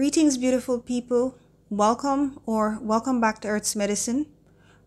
Greetings, beautiful people. Welcome or welcome back to Earth's Medicine,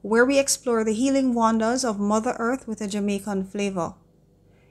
where we explore the healing wonders of Mother Earth with a Jamaican flavor.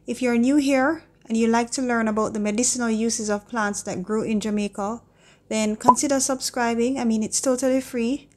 If you're new here and you like to learn about the medicinal uses of plants that grow in Jamaica, then consider subscribing. I mean, it's totally free.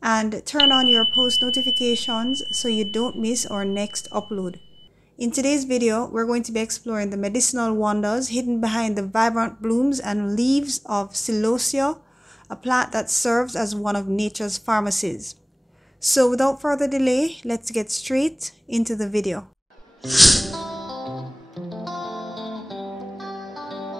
And turn on your post notifications so you don't miss our next upload. In today's video, we're going to be exploring the medicinal wonders hidden behind the vibrant blooms and leaves of celosia, a plant that serves as one of nature's pharmacies. So without further delay, let's get straight into the video.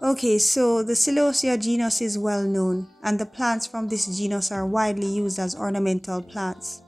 Okay, so the Celosia genus is well known, and the plants from this genus are widely used as ornamental plants.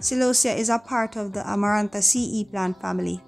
Celosia is a part of the Amaranthaceae plant family.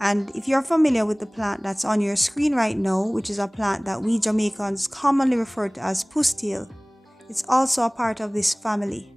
And if you're familiar with the plant that's on your screen right now, which is a plant that we Jamaicans commonly refer to as pustil, it's also a part of this family.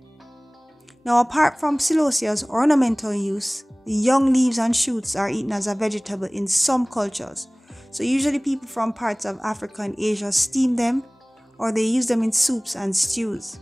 Now, apart from Celosia's ornamental use, the young leaves and shoots are eaten as a vegetable in some cultures. So, usually, people from parts of Africa and Asia steam them or they use them in soups and stews.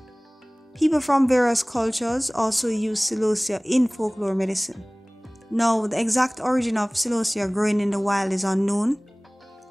People from various cultures also use celosia in folklore medicine. Now, the exact origin of celosia growing in the wild is unknown,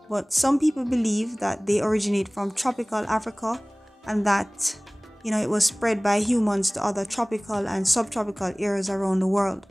but some people believe that they originate from tropical Africa and that you know it was spread by humans to other tropical and subtropical areas around the world.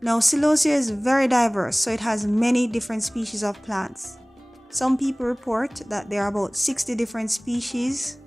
Now, celosia is very diverse, so it has many different species of plants. Some people report that there are about 60 different species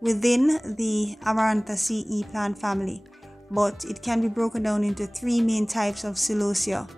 within the Amaranthaceae plant family, but it can be broken down into three main types of celosia,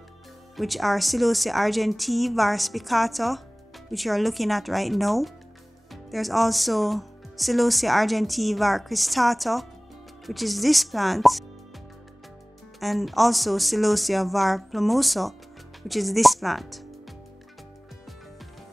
which are Celosia argentea var spicata, which you are looking at right now. There's also Celosia argentea var cristata, which is this plant, and also Celosia var plumosa, which is this plant.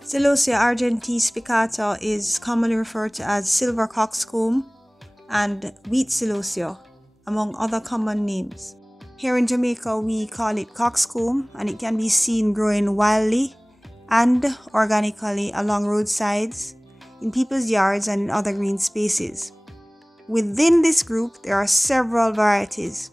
Celosia argentea spicata is commonly referred to as silver cockscomb and wheat celosia, among other common names. Here in Jamaica, we call it cockscomb and it can be seen growing wildly and organically along roadsides, in people's yards, and in other green spaces. Within this group, there are several varieties.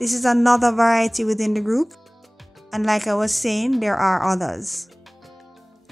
This is another variety within the group, and like I was saying, there are others.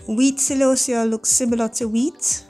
Wheat celosia looks similar to wheat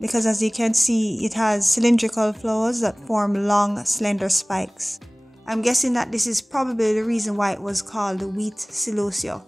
because as you can see it has cylindrical flowers that form long slender spikes. I'm guessing that this is probably the reason why it was called wheat celosia.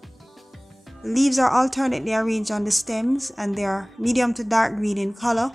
The leaves are alternately arranged on the stems and they are medium to dark green in color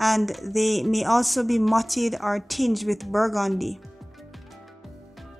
and they may also be mottled or tinged with burgundy.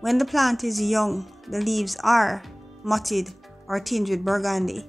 When the plant is young, the leaves are mottled or tinged with burgundy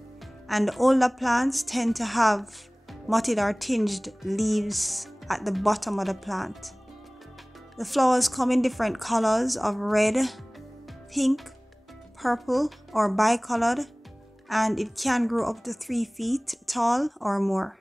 and older plants tend to have mottled or tinged leaves at the bottom of the plant. The flowers come in different colors of red, pink, purple, or bicolored, and it can grow up to 3 feet tall or more.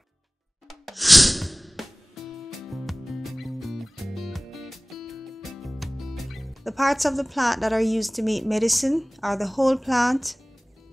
The parts of the plant that are used to make medicine are the whole plant,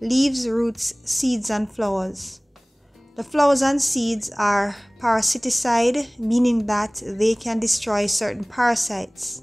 leaves, roots, seeds, and flowers. The flowers and seeds are parasiticide, meaning that they can destroy certain parasites.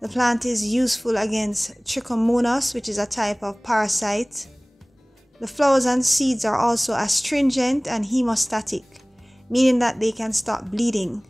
The plant is useful against trichomonas, which is a type of parasite. The flowers and seeds are also astringent and hemostatic, meaning that they can stop bleeding.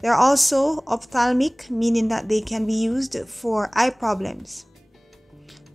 They're also ophthalmic, meaning that they can be used for eye problems.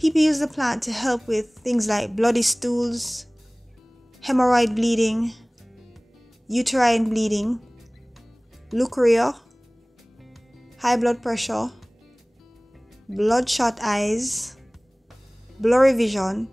People use the plant to help with things like bloody stools, hemorrhoid bleeding, uterine bleeding, leukorrhea, high blood pressure, bloodshot eyes, blurry vision,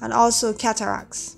and also cataracts.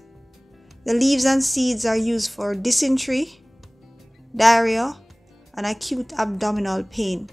The leaves and seeds are used for dysentery, diarrhea, and acute abdominal pain.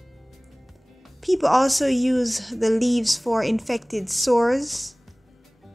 People also use the leaves for infected sores,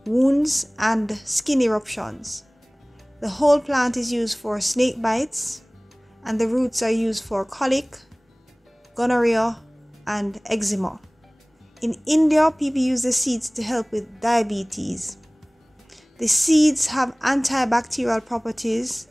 wounds, and skin eruptions. The whole plant is used for snake bites, and the roots are used for colic, gonorrhea, and eczema. In India, people use the seeds to help with diabetes. The seeds have antibacterial properties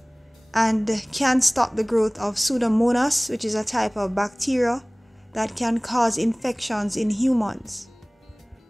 and can stop the growth of Pseudomonas, which is a type of bacteria that can cause infections in humans.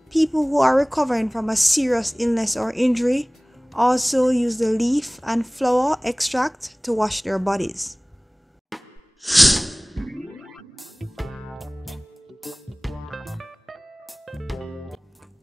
People who are recovering from a serious illness or injury also use the leaf and flower extract to wash their bodies.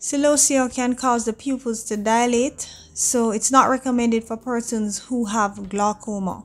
Celosia can cause the pupils to dilate, so it's not recommended for persons who have glaucoma.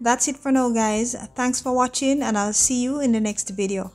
That's it for now guys. Thanks for watching and I'll see you in the next video.